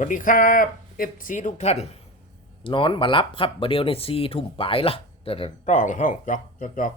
สวัสดีครับเอฟซีทุกท่าน นอนมารับครับบดเดียวในซีทุ่มปลายละแต่ต้องห้องจอกจอกจอก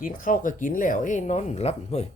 กินข้าวก็กินแล้ว เอ้นอนรับเฮ้ย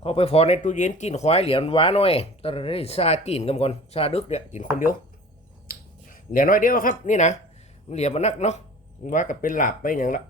เข้าไปพอในตู้เย็นกินควายเหลียญว้าน้อยแต่ได้ซากินกันก่อนซาดึกเนี่ยกินคนเดียวเหลียน้อยเดียวครับ นี่นะเหลียมานักเนาะว่ากับเป็นหลาบไปอย่างละ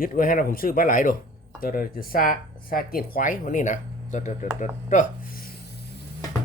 ยึดไว้ให้นะผมซื้อมาหลายดูแต่จะซาซากินควายวันนี้นะต่แต่แต่แต่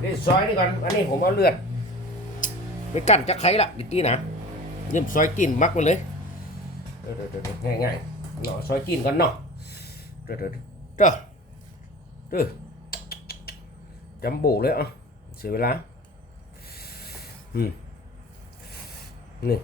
นี่ซอยนี่ก่อน อันนี้ผมเอาเลือด ไปกั้นจะไข่ละดิกี้นะยิ่มซอยกินมักมาเลยง่ายง่ายๆเนาะซอยกินกันเนาะเด้อๆๆเด้อเด้อจำโบเลยอะเสียเวลา อืมนี่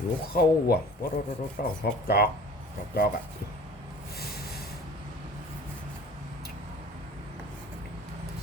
หนูเข้าว่ะว่าเราเราเราหอกจอกจอกจอกอะ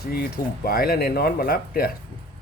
สี่ทุ่มปลายแล้วเนี่ยนอนมารับเด้อ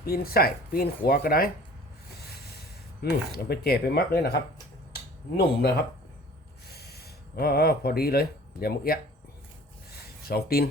ปีนใส่ปีนหัวก็ได้ อืมเอาไปเจ็บไปมักเลยนะครับ หนุ่มนะครับอ๋อพอดีเลย เดี๋ยวมุกแยะสองตีน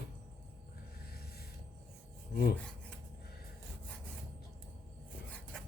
อืม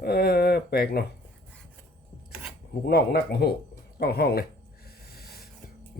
เออแปลกเนาะลูกน้องนักโอ้โหต้องห้องเลย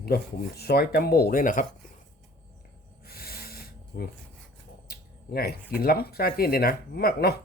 เดี๋ยวผมซอยจัมโบ้ด้วยนะครับ ง่ายกินล้ำซาจีนเลยนะมากเนาะ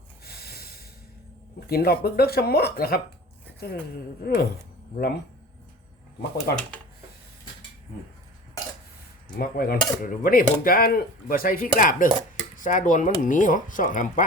กินรอบดึกๆสมอนะครับล้ำมักไว้ก่อนมักไว้ก่อนวันนี้ผมจะอันบะใส่พริกลาบเด้อซาดวนมันมีเหรอซอหำปะ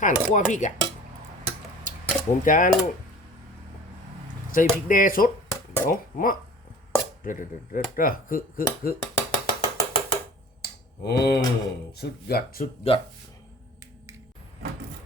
ข้านขั้วพริกอะผมจะอันใส่พริกแดงสดเนาะมะเด้อเด้อเด้อเด้อเด้อคือคือคือ อืมสุดยอดสุดยอด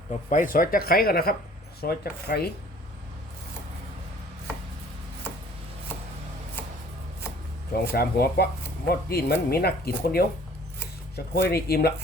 ต่อไปซอยจะไข่กันนะครับ ซอยจะไข่สองสามหัวปะหมดจีนมันมีนักกินคนเดียวจะค่อยได้อิ่มละ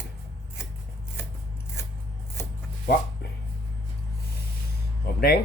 ปะหอมแดง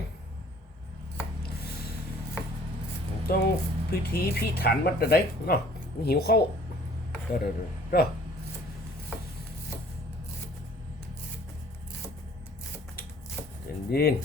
ต้องพิธีพิถันมันจะได้เนาะหิวเข้าเด้อเด้อเด้อ เย็นยิน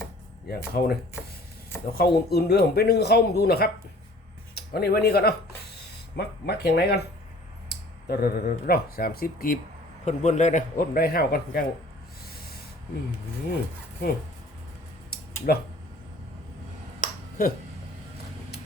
อย่างเข้าเนี่ยเดี๋ยวเข้าอื่นๆด้วยผมไปนึ่งเข้ามาดูนะครับวันนี้วันนี้ก่อนเนาะมักมักแข่งไหนกันต่อสามสิบกีบเพิ่นบนเลยนะอดได้ห้าวกันยังอืมอืมอืมเฮ้อ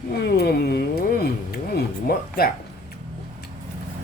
อืมอืมมะจ้ะ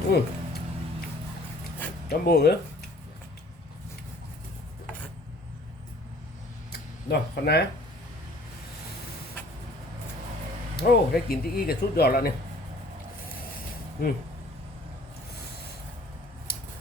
อืมจำบูเนาะ เนาะคณะโอ้ได้กินที่อี้กับสุดยอดแล้วเนี่ยอืม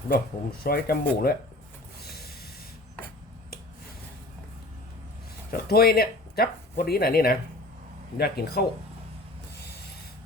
เนาะผมซอยจำบูเลยจะถ้วยเนี่ย จับพอดีหน่อยนี่นะอยากกินข้าว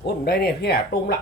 อ้นได้เนี่ยพี่อะตุ้มละ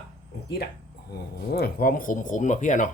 จีดอะอื้อหือความขมขมๆเนาะพี่อะเนาะ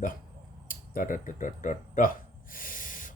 เด้อเด้อเด้อเด้อเด้อเด้อเด้อ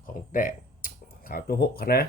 ของแตก ขาวตัวหกคณะ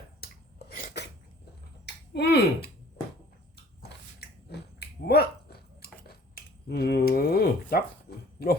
อืมมะอืมจับดู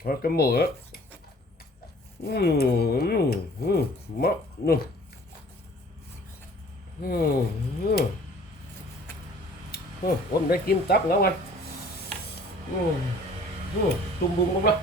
พอกระหมูอะอืมอืมมะนู่อืมอืมผมได้กินตับแล้วมันอืมอืมจุ่มบุ้มบุ้มละ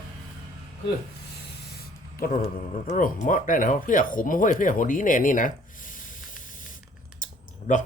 คือ เหมาะได้นะเพื่อขมห้วยเพื่อหัวดีแน่นี่นะดอก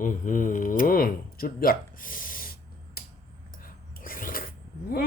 อือหือชุดยอดอื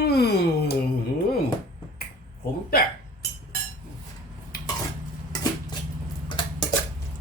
มผมแตก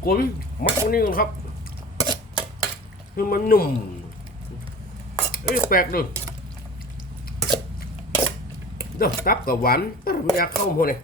กุนมัดตรงนี้ก่อนครับคือมันหนุ่มเอ้ยแปลกเลย เด้อตับกับหวานต่ไม่อยาเข้าพวกนี้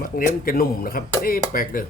มักเนี้ยมันจะนุ่มนะครับเอ้ยแปลกเด้อ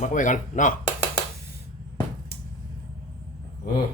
มักไว้ก่อนเนาะอืม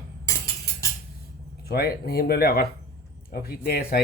ช่วยหิมไปแล้วกันเอาพริกแดงใส่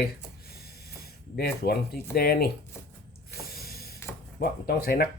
แดงสวนพริกแดงนี่ว่าต้องใส่นัก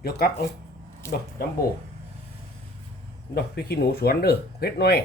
เดี๋ยวกลับเอาดอกจัมโบ้ ดอกพริกขี้หนูสวนเด้อเผ็ดหน่อย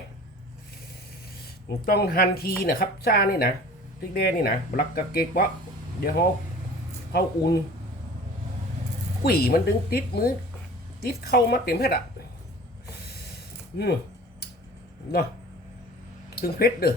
ต้องทันทีนะครับซ่านี่นะพริกแดงนี่นะบลักกะเกกเปาะเดี๋ยวเขาเขาอุ่นกุยมันถึงติดมือ ติดเข้ามาเต็มเพชรอะ อืมเนาะถึงเพชรเด้อ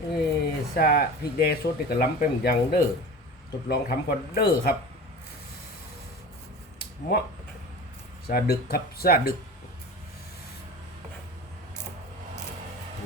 เอซาพริกแดงสดนี่ก็ล้ำไปเหมือนยังเด้อทดลองทำพอเด้อครับเหมาะ ซาดึกครับซาดึก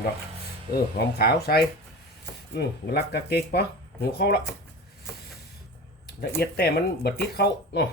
เนาะเออหอมขาวใส่อืมรักกะเก๊กปะหิวเข้าละละเอียดแต่มันบดติดเข้าเนาะ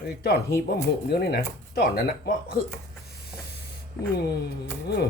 ไอ้จ้อนหีบว่าหมูเดียวนี่นะจ้อนนั่นนะเหมาะคืออืม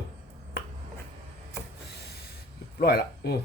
เรียบร้อยละอืม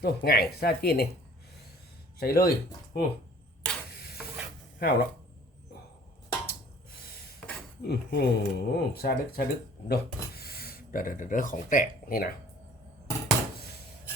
โอ้ง่ายซาจีนนี่ใส่เลยอืมห้าวแล้ว อืมซาดึกซาดึกเด้อเด้อเด้อเด้อเด้อของแตกนี่นะ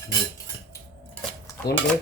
อืมก้นเลย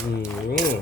อืม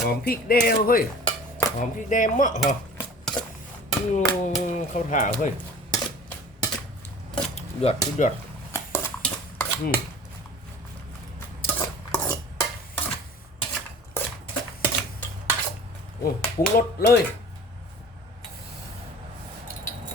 หอมพริกแดงเฮ้ย หอมพริกแดงมะเหรออืมเข้าถ่าเฮ้ยเดือดเดือดอืมอืมปรุงรสเลย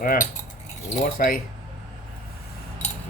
อ่านัวใส่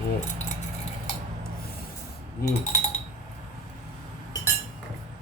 อืมอืม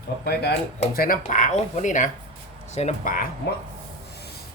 ต่อไปกันผมใส่น้ำปล่าวันนี้นะใส่น้ำปล่ามะ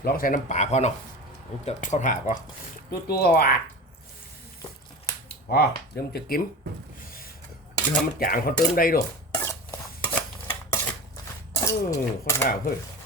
ลองใส่น้ำปลาพอเนาะมันจะเข้าถ่าก็ตัวตัวว่ะพอเดี๋ยวมันจะกิมเดี๋ยวมันจางเขาเติมได้ด้วยอืมเข้าถ่าเฮ้ยอื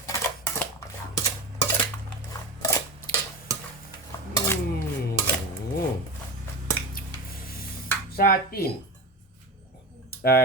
ซาตินไอ้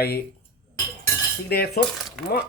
ซิเดสดมะ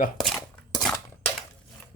ด้อ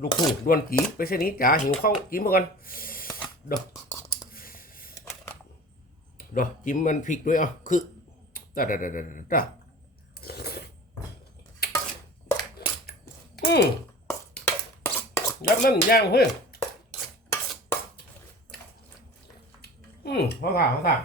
ลูกหูดวนจีไปเส้นนี้จ๋าหิวข้าวจิ้มมาก่อนดอเด้อจิ้มมันพริกด้วยอะคือตาตาตาตาตาอืมยับนั่นย่างเฮ้ย มเขาถ่าเขาถ่า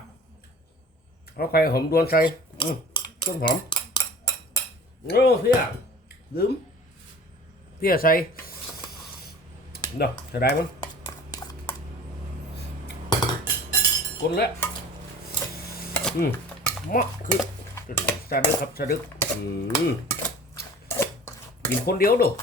เอาไข่หอมดวนใส่อืมต้นหอมโอ้เพี้ยลืมเพี้ยใส่ đâu từ đây con con lẽ ừ mọ cứ xa đức hấp xa đức ừ nhìn con điếu đồ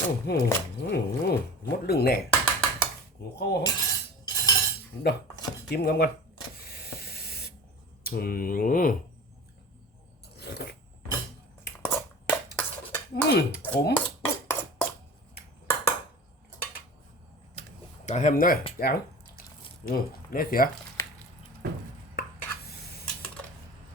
ừ, ừ, ừ, ừ. mất lưng nè ngủ khô không đâu chim ngâm con ừ. Ừ, khủng จะเห็มหน่อยจังอืมได้เสียอืมมาละลุยแห้วเข้า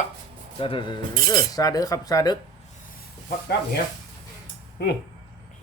ละซาเด้อซาเด้อครับซาเด้อพักกับเหี้ยอืม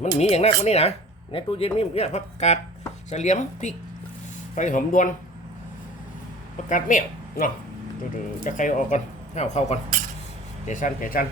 มันมีอย่างนั้นกว่านี้นะในตู้เย็นนี่เนี่ยผักกาดเสลียมพริกไฟหอมดวนผักกาดเมี่ยงเนาะเดี๋ยวๆจะใครออกก่อนแห้วเข้าก่อนเจสันเจสัน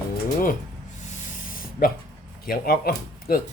อืมดอกเขียงออกอะกึก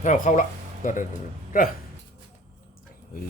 เข้าเข้าละเด้อเด้อดก็อื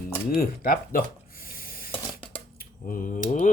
อตับดอกอื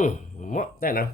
มเมาะได้นะ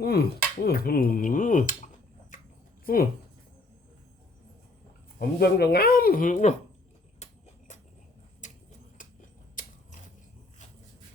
อืมอืมอืมอืมผมยังจะงามอืม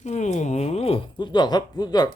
อืมสุดยอดครับสุดยอด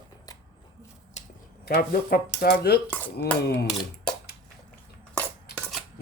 ครับเยอะครับครับเยอะอืม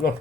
นะ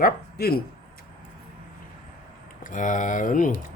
ครับกินอ่า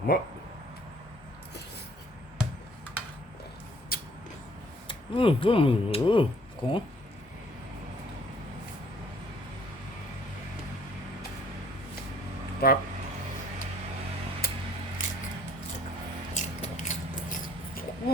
มะ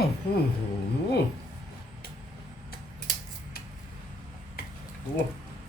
มอืมอืม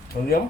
เอาเลี้ยม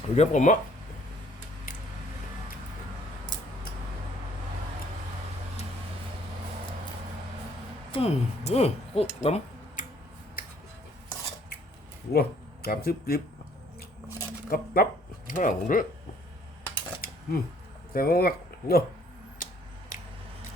เอาเลี้ยมผมอะ อืมอืมปุ๊บน้ำโอ้สามสิบสิบกับกับห้าของเด้ออืมแต่ว่าหนักเนาะ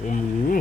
อืม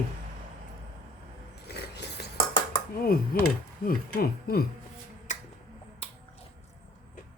อืมอืมอืมอืมอืม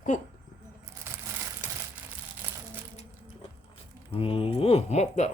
กุอืมหมดแล้ว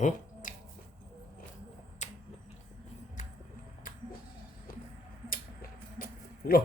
เหรอ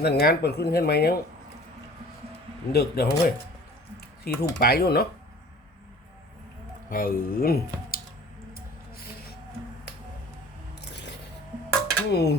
โน่นั่นงานเปิดขึ้นขึ้นไหมยังดึกเดี๋ยวเฮ้ยสี่ทุ่มไปอยู่เนาะเอออืม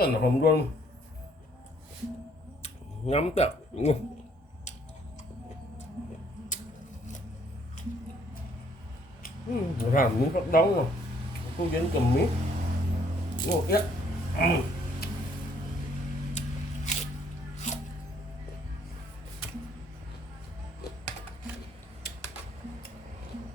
ăn hồng luôn. Ngắm đẹp, làm miếng rất đóng rồi cô dẫn cầm miếng. Ngồi ép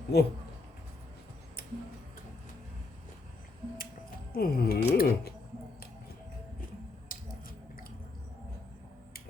ngồi Mm-hmm. Ừ.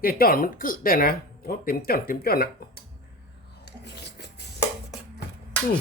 ไอ้จอนมันคือได้นะเขาเต็มจอนเต็มจอนอะอืม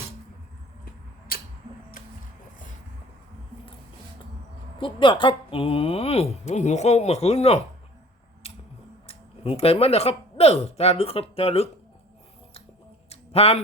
สุดยอดครับ อืมหิวข้าวเมื่อคืนเนาะเต็มมันนะครับ เด้อตาลึกครับตาลึกพาม